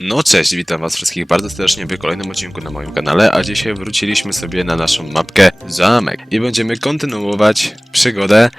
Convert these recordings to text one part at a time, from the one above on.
No cześć, witam was wszystkich bardzo serdecznie w kolejnym odcinku na moim kanale, a dzisiaj wróciliśmy sobie na naszą mapkę Zamek i będziemy kontynuować przygodę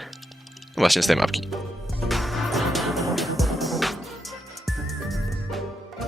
właśnie z tej mapki.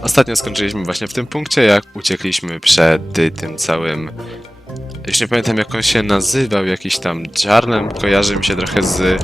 Ostatnio skończyliśmy właśnie w tym punkcie, jak uciekliśmy przed tym całym... Już nie pamiętam jak on się nazywał, jakiś tam Jarlem, kojarzy mi się trochę z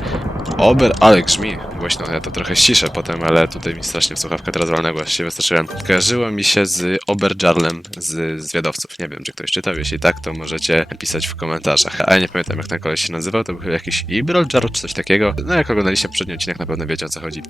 Ober, ale grzmi głośno, ja to trochę ściszę potem, ale tutaj mi strasznie w słuchawkę teraz walnego, się wystraszyłem. Kojarzyło mi się z Oberjarlem z Zwiadowców, nie wiem czy ktoś czytał, jeśli tak, to możecie napisać w komentarzach. A ja nie pamiętam jak ten koleś się nazywał, to był jakiś Ibroljar czy coś takiego. No jak oglądaliście poprzedni odcinek, na pewno wiecie o co chodzi.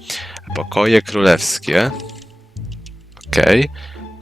Pokoje królewskie. Okej.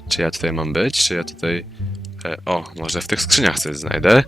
Czy ja tutaj mam być, czy ja tutaj... E, o, może w tych skrzyniach coś znajdę.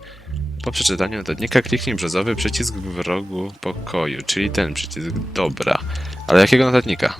Po przeczytaniu notatnika kliknij brzozowy przycisk w rogu pokoju, czyli ten przycisk. Dobra. Ale jakiego notatnika?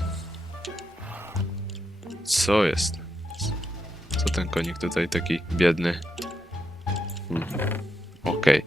Co jest? Co ten konik tutaj taki biedny? Hmm. Okej.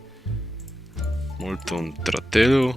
Multum trotylu,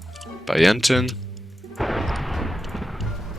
pajęczyn.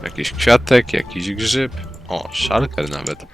Jakiś kwiatek, jakiś grzyb. O, szalker nawet.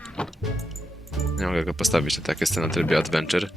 Nie mogę go postawić, to tak jest na trybie adventure.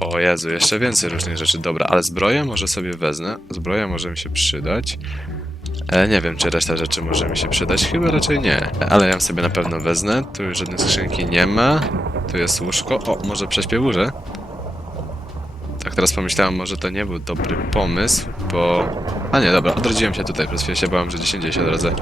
O Jezu, jeszcze więcej różnych rzeczy. Dobra, ale zbroję może sobie wezmę. Zbroja może mi się przydać. E, nie wiem, czy reszta rzeczy może mi się przydać. Chyba raczej nie. Ale ja sobie na pewno wezmę. Tu już żadnej skrzynki nie ma. Tu jest łóżko. O, może prześpię łóżę? Tak teraz pomyślałem, może to nie był dobry pomysł, bo... A nie, dobra, odrodziłem się tutaj. Przez chwilę się bałem, że 10 się odrodzę.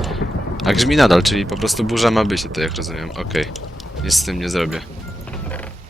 A grzmi nadal, czyli po prostu burza ma być tutaj, jak rozumiem. Okej. Nic z tym nie zrobię.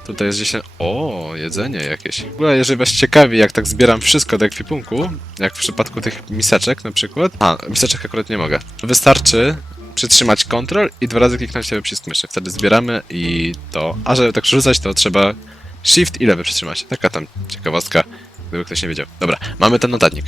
Tutaj jest gdzieś... O, jedzenie jakieś. W ogóle, jeżeli was ciekawi, jak tak zbieram wszystko do ekwipunku, jak w przypadku tych miseczek na przykład... A, miseczek akurat nie mogę. Wystarczy przytrzymać Ctrl i dwa razy kliknąć lewy przycisk myszy. Wtedy zbieramy i to... A żeby tak rzucać, to trzeba Shift i lewy przytrzymać. Taka tam ciekawostka, gdyby ktoś nie wiedział. Dobra, mamy ten notatnik.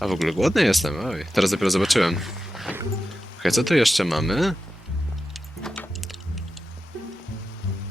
A w ogóle głodny jestem, oj. Teraz dopiero zobaczyłem. Okej, co tu jeszcze mamy?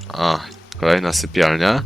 A, kolejna sypialnia.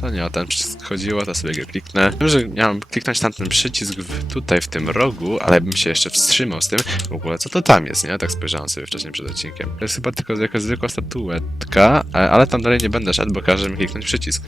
To nie o ten przycisk chodziło, to sobie go kliknę. Wiem, że miałem kliknąć tamten przycisk w, tutaj w tym rogu, ale bym się jeszcze wstrzymał z tym. W ogóle co to tam jest, nie? Tak spojrzałem sobie wcześniej przed odcinkiem. To jest chyba tylko jakaś zwykła statuetka, a- ale tam dalej nie będę szedł, bo każe mi kliknąć przycisk.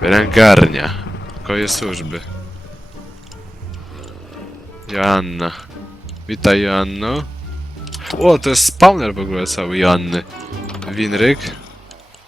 Pielęgarnia. Pokoje służby. Joanna. Witaj Joanno. O, to jest spawner w ogóle cały Joanny. Winryk.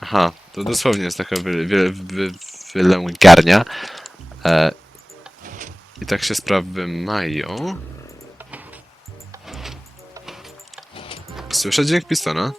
Aha, to dosłownie jest taka wy, wy, wy, wylęgarnia. E, I tak się sprawy mają. Słyszę dźwięk pistona.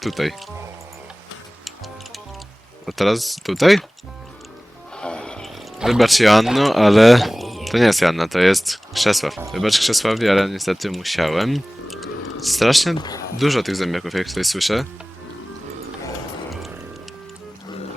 Tutaj. A teraz tutaj? Wybacz Joanno, ale to nie jest Joanna, to jest Krzesław. Wybacz Krzesławie, ale niestety musiałem. Strasznie dużo tych zombiaków, jak tutaj słyszę.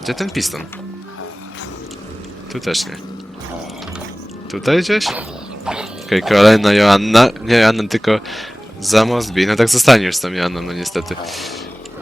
Gdzie ten piston? Tu też nie. Tutaj gdzieś? Okej, kolejna Joanna. Nie Joanna, tylko Zamozbi. No tak zostanie już z tą Joanną, no niestety.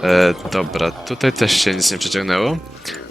E, dobra, tutaj też się nic nie przeciągnęło.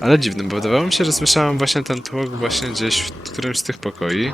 Ale dziwne, bo wydawało mi się, że słyszałem właśnie ten tłok właśnie gdzieś w którymś z tych pokoi.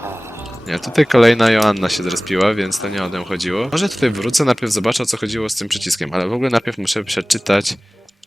Nie, tutaj kolejna Joanna się zrespiła, więc to nie o nią chodziło. Może tutaj wrócę, najpierw zobaczę o co chodziło z tym przyciskiem, ale w ogóle najpierw muszę przeczytać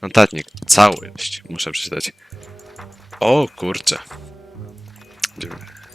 notatnik. Całość muszę przeczytać. O kurczę.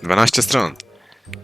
12 stron.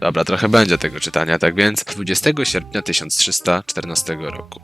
Dobra, trochę będzie tego czytania, tak więc 20 sierpnia 1314 roku.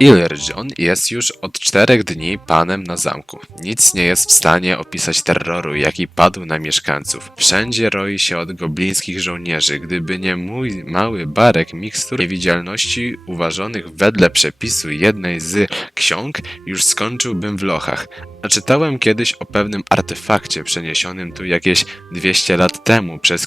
Ilrjon jest już od czterech dni panem na zamku. Nic nie jest w stanie opisać terroru, jaki padł na mieszkańców. Wszędzie roi się od goblińskich żołnierzy. Gdyby nie mój mały barek mikstur niewidzialności uważonych wedle przepisu jednej z ksiąg, już skończyłbym w lochach. A czytałem kiedyś o pewnym artefakcie przeniesionym tu jakieś 200 lat temu przez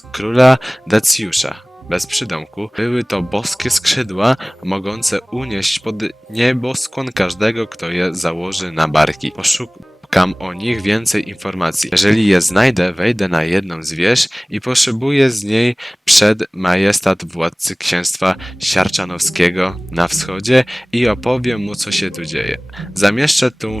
króla Dacjusza. Bez przydomku, były to boskie skrzydła, mogące unieść pod nieboskłon każdego, kto je założy na barki. Poszuk szukam o nich więcej informacji. Jeżeli je znajdę, wejdę na jedną z wież i poszybuję z niej przed majestat władcy księstwa siarczanowskiego na wschodzie i opowiem mu, co się tu dzieje. Zamieszczę tu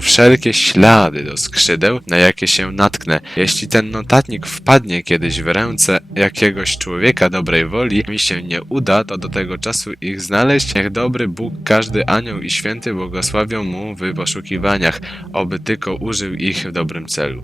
wszelkie ślady do skrzydeł, na jakie się natknę. Jeśli ten notatnik wpadnie kiedyś w ręce jakiegoś człowieka dobrej woli, mi się nie uda, to do tego czasu ich znaleźć. Niech dobry Bóg, każdy anioł i święty błogosławią mu w poszukiwaniach, oby tylko użył ich w dobrym celu.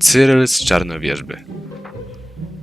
Cyryl z Czarnowierzby.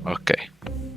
Okej.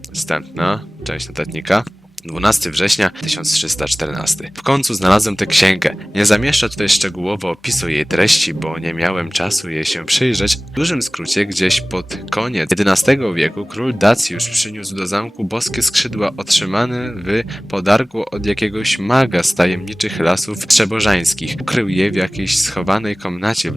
Następna część notatnika. 12 września 1314. W końcu znalazłem tę księgę. Nie zamieszczę tutaj szczegółowo opisu jej treści, bo nie miałem czasu jej się przyjrzeć. W dużym skrócie, gdzieś pod koniec XI wieku król Dacjusz przyniósł do zamku boskie skrzydła otrzymane w podargu od jakiegoś maga z tajemniczych lasów trzebożańskich. Ukrył je w jakiejś schowanej komnacie w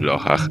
lochach.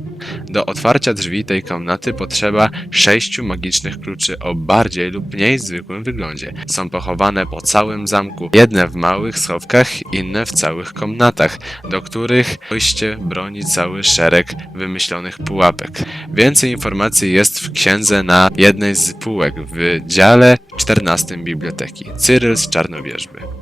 Do otwarcia drzwi tej komnaty potrzeba sześciu magicznych kluczy o bardziej lub mniej zwykłym wyglądzie. Są pochowane po całym zamku. Jedne w małych schowkach, inne w całych komnatach, do których dojście broni cały szereg wymyślonych pułapek. Więcej informacji jest w księdze na jednej z półek w dziale 14 biblioteki. Cyryl z Czarnowierzby.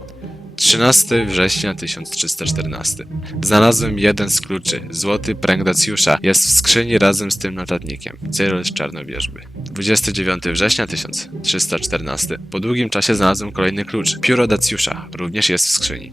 13 września 1314. Znalazłem jeden z kluczy, złoty pręg Dacjusza. Jest w skrzyni razem z tym notatnikiem. Cyryl z Czarnowierzby. 29 września 1314. Po długim czasie znalazłem kolejny klucz. Pióro Dacjusza. Również jest w skrzyni.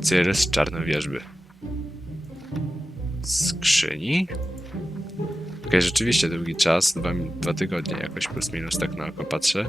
Cyryl z Czarnowierzby. Skrzyni? Okej, rzeczywiście długi czas, dwa, dwa tygodnie jakoś plus minus tak na oko patrzę.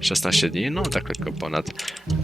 16 dni, no tak lekko ponad.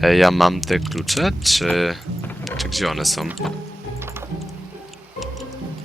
E, ja mam te klucze, czy... czy gdzie one są?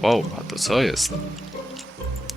Wow, a to co jest?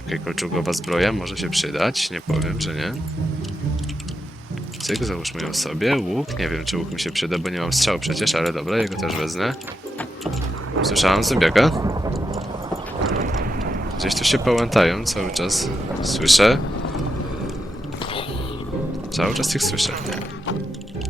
Okej, kolczugowa zbroja może się przydać, nie powiem, że nie. Cyk, załóżmy ją sobie. Łuk, nie wiem czy łuk mi się przyda, bo nie mam strzału przecież, ale dobra, jego też wezmę. Słyszałem zombiaka? Gdzieś tu się pałętają cały czas. Słyszę. Cały czas ich słyszę.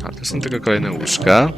A tu są tylko kolejne łóżka.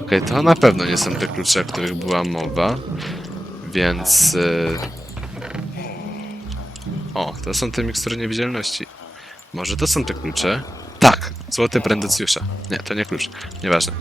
Okej, to na pewno nie są te klucze, o których była mowa. Więc... y, O, to są te mikstury niewidzialności. Może to są te klucze? Tak! Złoty prendecjusza. Nie, to nie klucz. Nieważne.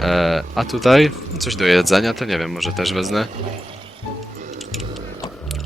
E, a tutaj coś do jedzenia, to nie wiem, może też wezmę.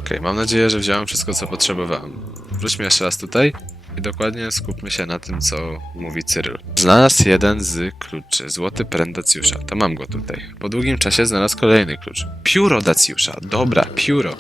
Okej, mam nadzieję, że wziąłem wszystko, co potrzebowałem. Wróćmy jeszcze raz tutaj i dokładnie skupmy się na tym, co mówi Cyryl. Znalazł jeden z kluczy, złoty pręt Dacjusza. To mam go tutaj. Po długim czasie znalazł kolejny klucz. Pióro Dacjusza. Dobra, pióro.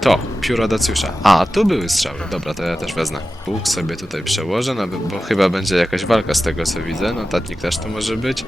To, pióro Dacjusza. A, tu były strzały. Dobra, to ja też wezmę. Łuk sobie tutaj przełożę, no, bo- chyba będzie jakaś walka z tego, co widzę. Notatnik też tu może być.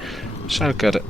Szalker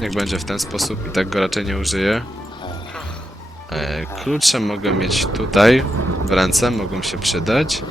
niech będzie w ten sposób i tak go raczej nie użyję. E, Klucze mogę mieć tutaj w ręce, mogą się przydać.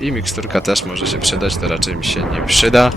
I miksturka też może się przydać, to raczej mi się nie przyda.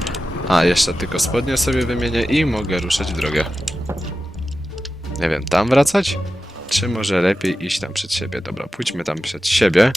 A, jeszcze tylko spodnie sobie wymienię i mogę ruszyć w drogę. Nie wiem, tam wracać? Czy może lepiej iść tam przed siebie? Dobra, pójdźmy tam przed siebie.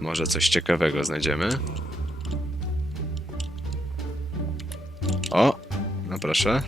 Może coś ciekawego znajdziemy. O, no proszę.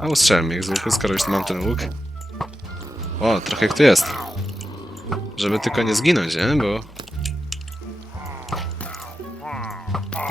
A ustrzelmy ich z łuku, skoro już mam ten łuk. O, trochę ich tu jest. Żeby tylko nie zginąć, nie? Bo...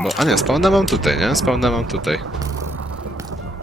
Bo, a nie, spawna mam tutaj, nie? Spawna mam tutaj.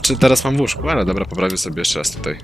Czy teraz mam w łóżku? Ale dobra, poprawię sobie jeszcze raz tutaj.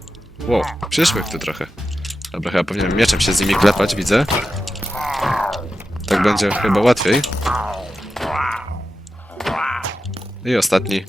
Wow, przyszłych tu trochę. Dobra, chyba powinienem mieczem się z nimi klepać, widzę. Tak będzie chyba łatwiej. I ostatni.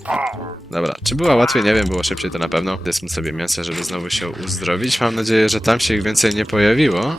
Dobra, czy była łatwiej? Nie wiem, było szybciej to na pewno. Zjedzmy sobie mięso, żeby znowu się uzdrowić. Mam nadzieję, że tam się ich więcej nie pojawiło.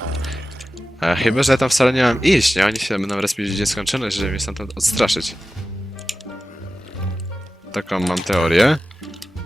E, chyba, że tam wcale nie mam iść, nie? Oni się będą respić w nieskończoność, żeby mnie stamtąd odstraszyć. Taką mam teorię.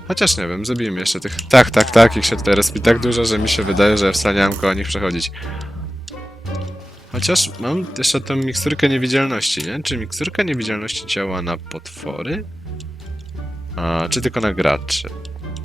Chociaż nie wiem, zabijmy jeszcze tych... Tak, tak, tak, ich się tutaj respi tak dużo, że mi się wydaje, że wcale nie mam koło nich przechodzić. Chociaż mam jeszcze tą miksturkę niewidzialności, nie? Czy miksturka niewidzialności działa na potwory? A, czy tylko na graczy?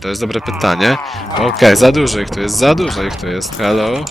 To jest dobre pytanie. Okej, za dużo ich tu jest, za dużo ich tu jest, hello.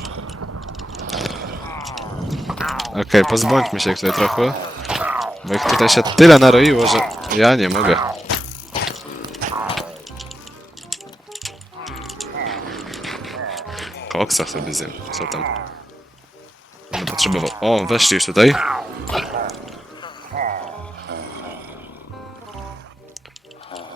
Okej, pozbądźmy się ich tutaj trochę. Bo ich tutaj się tyle naroiło, że ja nie mogę. koksa sobie zjem. Co tam? Będę potrzebował. O, weszli już tutaj.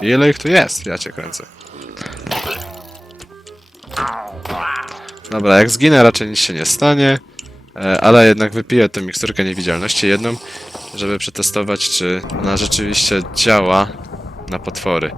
Ile ich tu jest? Ja cię kręcę. Dobra, jak zginę, raczej nic się nie stanie. E, ale jednak wypiję tę miksturkę niewidzialności jedną, żeby przetestować, czy ona rzeczywiście działa na potwory.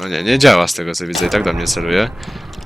No nie, nie działa z tego co widzę i tak do mnie celuje.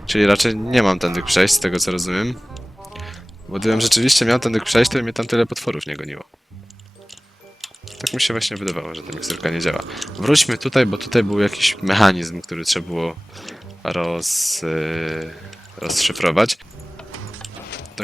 Czyli raczej nie mam tędy przejść, z tego co rozumiem. Bo gdybym rzeczywiście miał tędy przejść, to by mnie tam tyle potworów nie goniło. Tak mi się właśnie wydawało, że ta miksturka nie działa. Wróćmy tutaj, bo tutaj był jakiś mechanizm, który trzeba było roz, yy, rozszyfrować.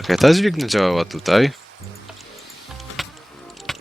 Okej, ta dźwignia działała tutaj.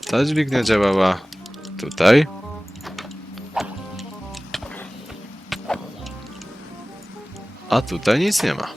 Ta dźwignia działała tutaj. A tutaj nic nie ma.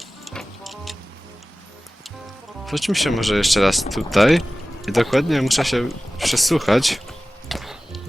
Wróćmy się może jeszcze raz tutaj i dokładnie muszę się przesłuchać,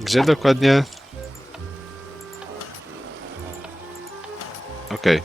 gdzie dokładnie... Okej.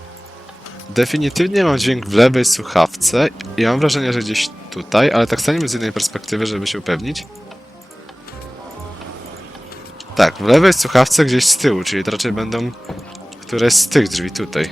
Definitywnie mam dźwięk w lewej słuchawce i mam wrażenie, że gdzieś tutaj, ale tak staniemy z jednej perspektywy, żeby się upewnić. Tak, w lewej słuchawce gdzieś z tyłu, czyli to raczej będą któreś z tych drzwi tutaj.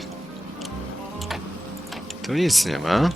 Tu nic nie ma.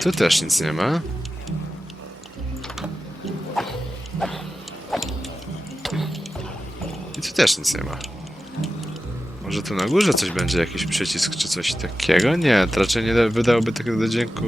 Tu też nic nie ma. I tu też nic nie ma. Może tu na górze coś będzie, jakiś przycisk czy coś takiego? Nie, to raczej nie da- wydałoby tego do dźwięku,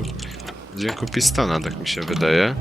dźwięku pistona, tak mi się wydaje.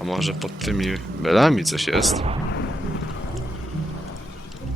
A może pod tymi belami coś jest?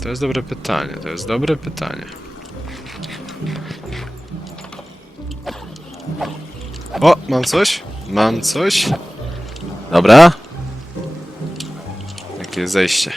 To jest dobre pytanie, to jest dobre pytanie. O, mam coś? Mam coś? Dobra. Jakie zejście.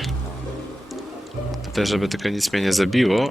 Tutaj, żeby tylko nic mnie nie zabiło.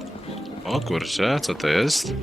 O kurczę, co to jest?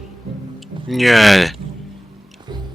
Nie!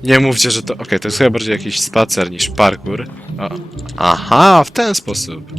Nie mówcie, że to... Okej, to jest chyba bardziej jakiś spacer niż parkour. O. Aha, w ten sposób.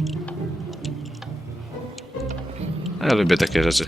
Ja lubię takie rzeczy.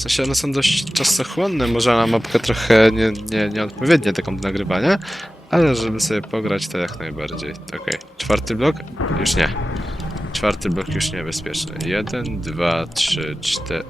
W sensie one są dość czasochłonne, może na mapkę trochę nie, nie, nieodpowiednie taką do nagrywania, ale żeby sobie pograć to jak najbardziej. Okej, czwarty blok? Już nie. Czwarty blok już niebezpieczny. Jeden, dwa, trzy, cztery.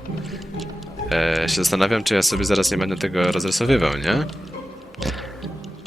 Eee, się zastanawiam, czy ja sobie zaraz nie będę tego rozrysowywał, nie?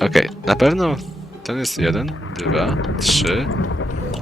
Okej, na pewno ten jest jeden, dwa, trzy.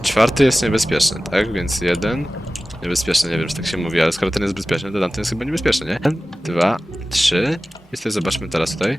Czwarty jest niebezpieczny, tak? Więc jeden, Niebezpieczny, nie wiem, czy tak się mówi, ale skoro ten jest bezpieczny, to tamten jest chyba niebezpieczny, nie? Dwa, trzy. I tutaj zobaczmy teraz tutaj.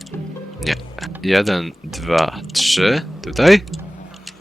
Nie. Jeden, dwa, trzy. Tutaj?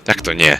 Jak to nie?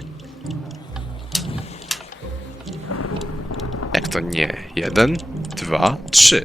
Jak to nie? Jeden, dwa, trzy.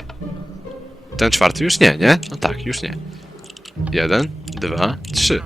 Ten czwarty już nie, nie? No tak, już nie. Jeden, dwa, trzy.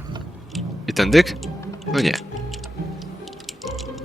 I ten dyk? No nie.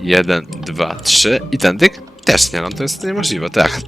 Jeden, dwa, trzy. I ten dyk? Też nie, no to jest niemożliwe. Tak.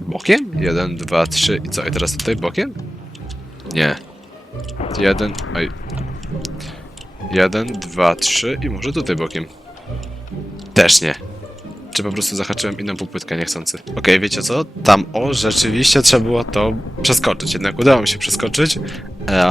Bokiem? Jeden, dwa, trzy. I co? I teraz tutaj bokiem? Nie. Jeden. Oj. Jeden, dwa, trzy. I może tutaj bokiem. Też nie. Czy po prostu zahaczyłem inną półpłytkę niechcący. Okej, wiecie co? Tam, o, rzeczywiście trzeba było to przeskoczyć. Jednak udało mi się przeskoczyć. E,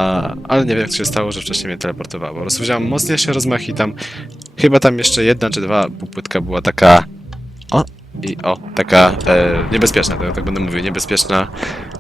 ale nie wiem, jak się stało, że wcześniej mnie teleportowało. Rozpowiedziałem mocniejszy rozmach i tam chyba tam jeszcze jedna czy dwa półpłytka była taka i o, taka e, niebezpieczna, tak, tak będę mówił, niebezpieczna,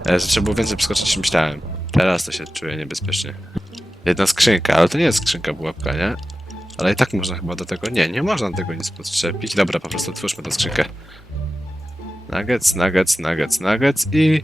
e, że trzeba było więcej przeskoczyć niż myślałem. Teraz to się czuję niebezpiecznie. Jedna skrzynka, ale to nie jest skrzynka pułapka, nie? Ale i tak można chyba do tego... Nie, nie można do tego nic podczepić. Dobra, po prostu otwórzmy tę skrzynkę. Nuggets, nuggets, nuggets, nuggets i...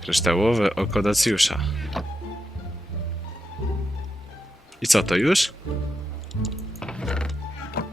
Kryształowe oko Dacjusza. I co, to już?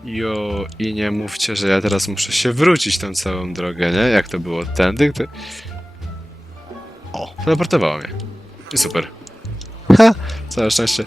Jo, i nie mówcie, że ja teraz muszę się wrócić tą całą drogę, nie? Jak to było? Tędy? To... O, teleportowało mnie. I super. Ha! Całe szczęście.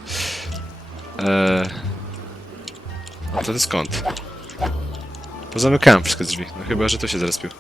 Eee... A to skąd? Pozamykałem wszystkie drzwi. No chyba, że tu się zrespił.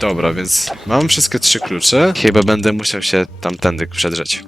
Dobra, więc mam wszystkie trzy klucze. Chyba będę musiał się tamtędy przedrzeć.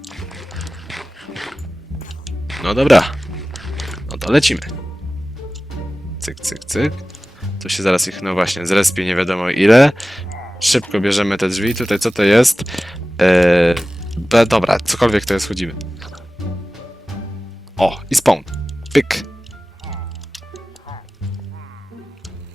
No dobra. No to lecimy. Cyk, cyk, cyk. Tu się zaraz ich, no właśnie, zrespie nie wiadomo ile. Szybko bierzemy te drzwi. Tutaj co to jest? Eee, dobra, cokolwiek to jest, chodzimy. O, i spawn. Pyk.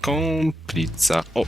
Komplica. O,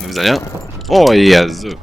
do widzenia. O Jezu.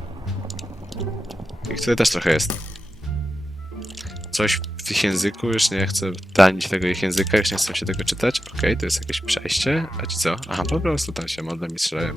Ich tutaj też trochę jest. Coś w ich języku, już nie chcę tanić tego ich języka, już nie chcę się tego czytać. Okej, to jest jakieś przejście. A ci co? Aha, po prostu tam się modlą i strzelają.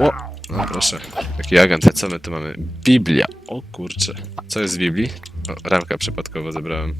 O, no proszę. Taki agent, co my tu mamy? Biblia. O kurczę. Co jest w Biblii? O, ramkę przypadkowo zebrałem.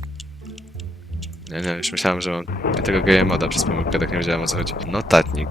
Nie, nie, już myślałem, że mam tego geja moda przez pomyłkę, tak nie wiedziałem o co chodzi. Notatnik.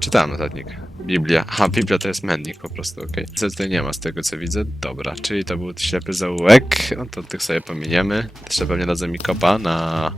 Czytałem notatnik. Biblia. Aha, Biblia to jest mennik po prostu, okej. Co tutaj nie ma z tego co widzę? Dobra, czyli to był ślepy zaułek. No to tych sobie pominiemy. Jeszcze pewnie dadzą mi kopa na...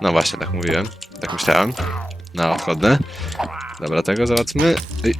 No właśnie, tak mówiłem. Tak myślałem. Na odchodne. Dobra, tego załatwmy. Ej.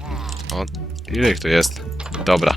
O, ile ich tu jest? Dobra.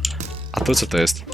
A tu co to jest?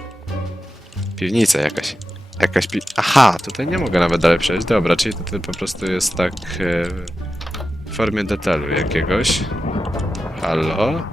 Piwnica jakaś. Jakaś pi... Aha, tutaj nie mogę nawet dalej przejść. Dobra, czyli tutaj po prostu jest tak... E, w formie detalu jakiegoś. Halo?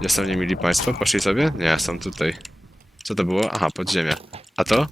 Gdzie są niemili państwo? Poszli sobie? Nie, są tutaj. Co to było? Aha, podziemia. A to?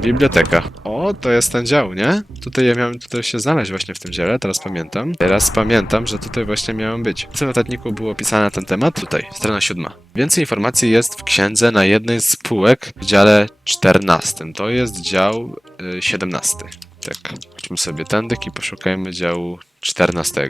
Biblioteka. O, to jest ten dział, nie? Tutaj ja miałem tutaj się znaleźć właśnie w tym dziale, teraz pamiętam. Teraz pamiętam, że tutaj właśnie miałem być. W notatniku było opisane na ten temat? Tutaj, strona siódma. Więcej informacji jest w księdze na jednej z spółek w dziale 14. To jest dział y, 17. Tak. Idźmy sobie tędy i poszukajmy działu 14.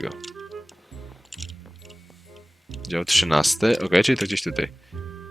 Dział 13. Ok, czyli to gdzieś tutaj.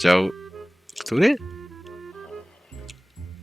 Dział. Który?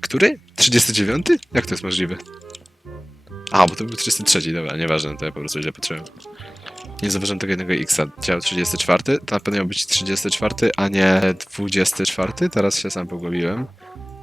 Który? 39? Jak to jest możliwe? A, bo to był 33, dobra, nieważne, to ja po prostu źle patrzyłem. Nie zauważyłem tego jednego X-a. Dział 34, to na pewno miał być 34, a nie 24. Teraz się sam pogubiłem.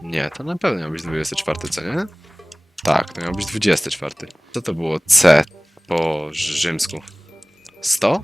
Nie, to na pewno miał być 24, co nie? Tak, to miał być 24. Co to było C po rzymsku? 100?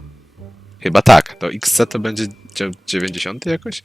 Chyba tak. To XC to będzie dział 90 jakoś?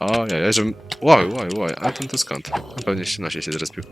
O, ja, ja, żebym... Oj, oj, oj, a ten to skąd? Pewnie się nosie się zrespił.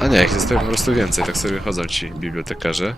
A nie, ich tutaj po prostu więcej, tak sobie chodzą ci bibliotekarze.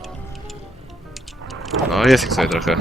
No, jest ich tutaj trochę.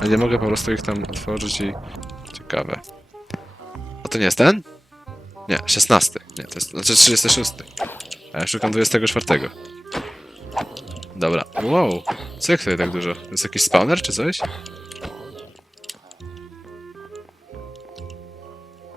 A nie mogę po prostu ich tam otworzyć i... Ciekawe. A to nie jest ten? Nie, 16. Nie, to jest... Znaczy 36. A ja szukam 24. Dobra. Wow. Co jak tutaj tak dużo? To jest jakiś spawner czy coś?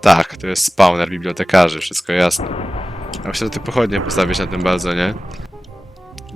Tak, to jest spawner bibliotekarzy, wszystko jasne. Ja myślę, że ty pochodnie postawić na tym balzonie.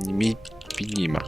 Mi Pinima.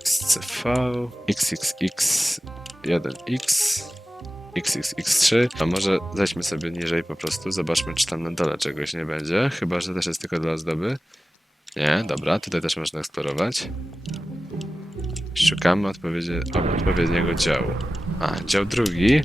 XCV, XXX, 1X, XXX3. A może zejdźmy sobie niżej po prostu, zobaczmy czy tam na dole czegoś nie będzie. Chyba, że też jest tylko dla ozdoby. Nie, dobra, tutaj też można eksplorować. Szukamy odpowiedzi, odpowiedniego działu. A, dział drugi.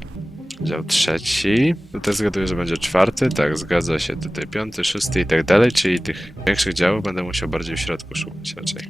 Dział trzeci. Tutaj zgaduję, że będzie czwarty. Tak, zgadza się. Tutaj piąty, szósty i tak dalej, czyli tych większych działów będę musiał bardziej w środku szukać raczej.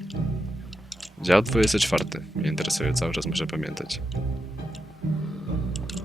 Dział 24. Mnie interesuje, cały czas muszę pamiętać.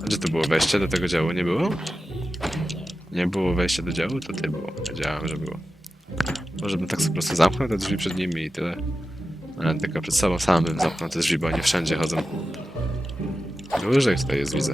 Gdzie to było wejście do tego działu? Nie było? Nie było wejścia do działu? Tutaj było. Wiedziałem, że było. Może bym tak sobie po prostu zamknął te drzwi przed nimi i tyle. Ale tylko przed sobą sam bym zamknął te drzwi, bo oni wszędzie chodzą. Dużo tutaj jest, widzę.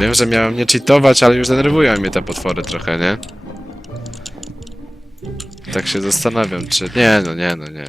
Wiem, że miałem nie cheatować, ale już denerwują mnie te potwory trochę, nie? Tak się zastanawiam, czy... Nie, no nie, no nie.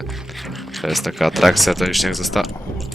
To jest taka atrakcja, to już niech zosta...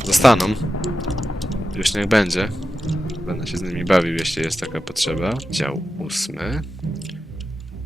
zostaną. Już niech będzie. Będę się z nimi bawił, jeśli jest taka potrzeba. Dział ósmy.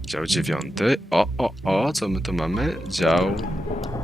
Dział dziewiąty. O, o, o, co my tu mamy? Dział...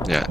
Nie.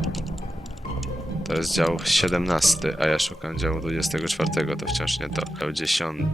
To jest dział 17, a ja szukam działu 24, to wciąż nie to. Dział 10.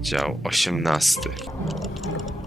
Dział 18.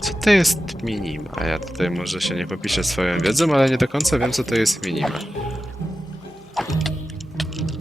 Co to jest minima? A ja tutaj może się nie popiszę swoją wiedzą, ale nie do końca wiem, co to jest minima.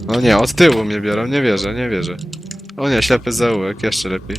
No nie, od tyłu mnie biorą, nie wierzę, nie wierzę. O nie, ślepy zaułek, jeszcze lepiej.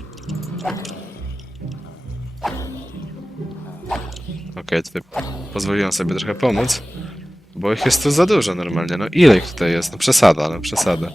Okej, tutaj pozwoliłem sobie trochę pomóc. Bo ich jest tu za dużo normalnie. No ile ich tutaj jest? No przesada, no przesada.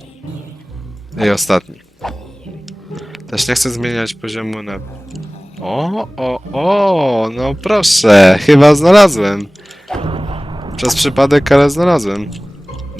I ostatni. Też nie chcę zmieniać poziomu na... O, o, o, no proszę, chyba znalazłem. Przez przypadek karę znalazłem.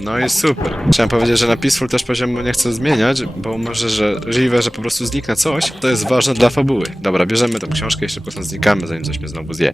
No i super. Chciałem powiedzieć, że na Peaceful też poziomu nie chcę zmieniać, bo może, że możliwe, że po prostu zniknę coś, to jest ważne dla fabuły. Dobra, bierzemy tą książkę i szybko stąd znikamy, zanim coś mnie znowu zje.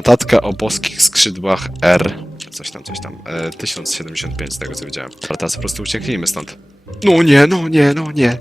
Notatka o boskich skrzydłach R. Coś tam, coś tam. E, 1075 z tego co widziałem. A teraz po prostu ucieknijmy stąd. No nie, no nie, no nie.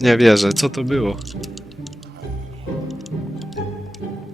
Nie wierzę, co to było?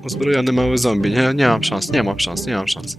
Uzbrojony mały zombie. Nie, nie mam szans, nie mam szans, nie mam szans.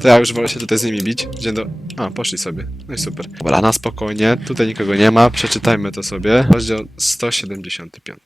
To ja już wolę się tutaj z nimi bić. Dzień do... A, poszli sobie. No i super. Dobra, na spokojnie. Tutaj nikogo nie ma. Przeczytajmy to sobie. Rozdział 175.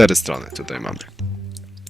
Cztery strony tutaj mamy.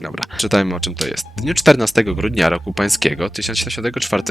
Dobra, czytajmy o czym to jest. W dniu 14 grudnia roku pańskiego 1074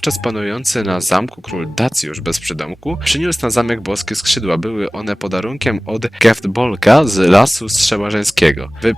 przez panujący na zamku król Dacjusz bez przydomku przyniósł na zamek boskie skrzydła. Były one podarunkiem od Keftbolka z lasu Strzełażeńskiego. W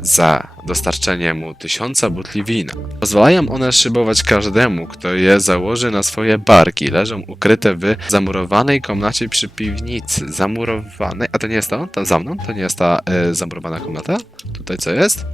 za dostarczenie mu tysiąca butli wina. Pozwalają one szybować każdemu, kto je założy na swoje barki. Leżą ukryte w zamurowanej komnacie przy piwnicy. Zamurowanej, a to nie jest to? Tam za mną? To nie jest ta e, zamurowana komnata? Tutaj co jest?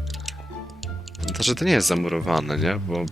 To, że to nie jest zamurowane, nie? Bo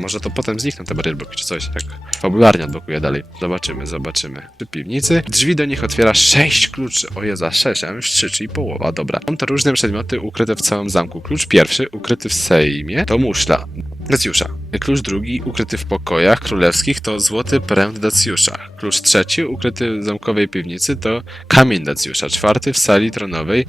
może to potem znikną te barrier bloki czy coś, tak fabularnie odblokuje dalej. Zobaczymy, zobaczymy. Przy piwnicy. Drzwi do nich otwiera sześć kluczy. O Jezu, aż sześć, a już trzy, czyli połowa, dobra. Są to różne przedmioty ukryte w całym zamku. Klucz pierwszy, ukryty w Sejmie, to muszla. Dacjusza. Klucz drugi, ukryty w pokojach królewskich, to złoty pręt Dacjusza. Klucz trzeci, ukryty w zamkowej piwnicy, to kamień Dacjusza. Czwarty w sali tronowej,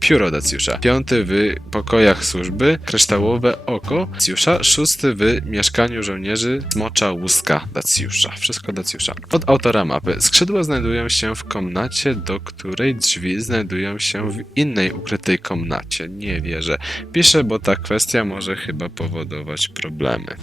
pióro Dacjusza. Piąty w pokojach służby, kryształowe oko Dacjusza. Szósty w mieszkaniu żołnierzy, smocza łuska Dacjusza. Wszystko Dacjusza. Od autora mapy. Skrzydła znajdują się w komnacie, do której drzwi znajdują się w innej ukrytej komnacie. Nie wierzę. Piszę, bo ta kwestia może chyba powodować problemy.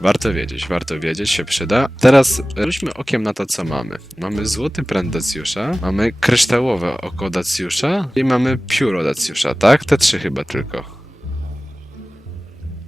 Warto wiedzieć, warto wiedzieć, się przyda. Teraz rzućmy okiem na to, co mamy. Mamy złoty pręt Dacjusza, mamy kryształowe oko Dacjusza i mamy pióro Dacjusza, tak? Te trzy chyba tylko.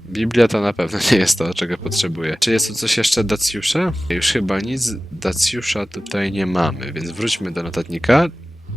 Biblia to na pewno nie jest to, czego potrzebuję. Czy jest tu coś jeszcze Dacjusza? Już chyba nic Dacjusza tutaj nie mamy, więc wróćmy do notatnika.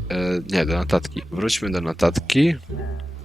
E, nie, do notatki. Wróćmy do notatki.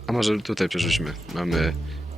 A może tutaj przerzućmy. Mamy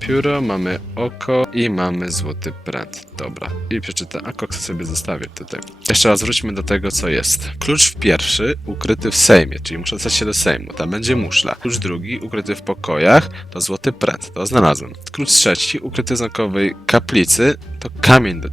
pióro, mamy oko i mamy złoty pręt. Dobra. I przeczytam. A koksa sobie zostawię tutaj. Jeszcze raz wróćmy do tego, co jest. Klucz pierwszy ukryty w Sejmie, czyli muszę dostać się do Sejmu. Tam będzie muszla. Klucz drugi ukryty w pokojach to złoty pręt. To znalazłem. Klucz trzeci ukryty w zamkowej kaplicy to kamień do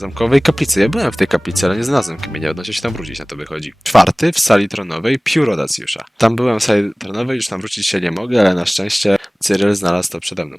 zamkowej kaplicy. Ja byłem w tej kaplicy, ale nie znalazłem kamienia, odnośnie się tam wrócić, na to wychodzi. Czwarty w sali tronowej, pióro Dacjusza. Tam byłem w sali tronowej, już tam wrócić się nie mogę, ale na szczęście Cyryl znalazł to przede mną.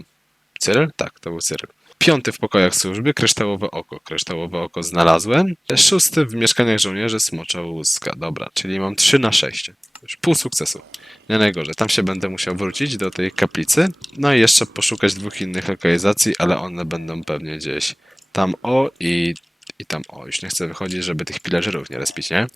Cyryl? Tak, to był Cyryl. Piąty w pokojach służby, kryształowe oko. Kryształowe oko znalazłem. Szósty w mieszkaniach żołnierzy, smocza łuska. Dobra, czyli mam 3 na 6. Już pół sukcesu. Nie najgorzej. Tam się będę musiał wrócić do tej kaplicy. No i jeszcze poszukać dwóch innych lokalizacji, ale one będą pewnie gdzieś tam o i, i tam o. Już nie chcę wychodzić, żeby tych pillagerów nie respić, nie?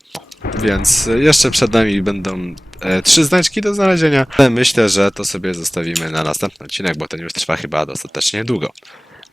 Więc y, jeszcze przed nami będą e, trzy znaczki do znalezienia, ale myślę, że to sobie zostawimy na następny odcinek, bo ten już trwa chyba dostatecznie długo.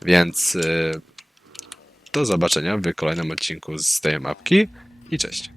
Więc y, do zobaczenia w kolejnym odcinku z tej mapki i cześć.